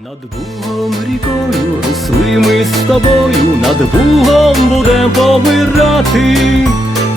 Над Бугом рікою росли ми з тобою, над Бугом будем помирати,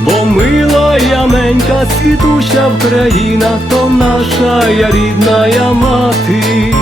бо мила яменька світуща Україна, то наша рідна мати,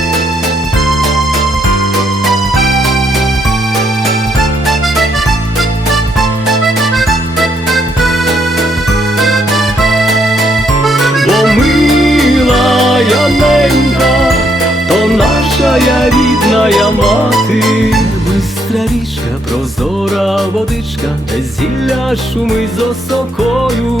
наша рідная рідна я мати. Бистра річка, прозора водичка, де зілля шумить з осокою,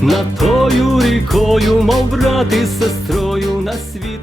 над тою рікою, мов брат із сестрою, на світ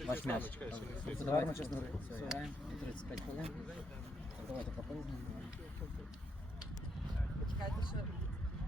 мир. Гарно, чесно говоря. Все, граємо. 35 хвилин. Давайте походимо.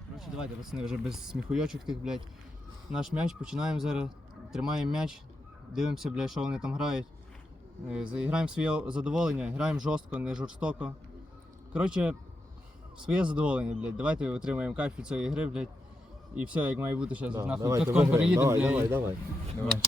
Короче, давайте, пацани, вже без сміхуйочок тих, блядь. Наш м'яч, починаємо зараз. Тримаємо м'яч, дивимося, блядь, що вони там грають. Е, Граємо своє задоволення, граємо жорстко, не жорстоко. Коротше, своє задоволення, блядь. Давайте отримаємо кайф від цієї гри, блядь. І все, як має бути зараз. нахуй катком переїдемо, блядь. давай. Давай.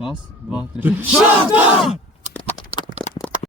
Raz, dwa, trzy. Szatan!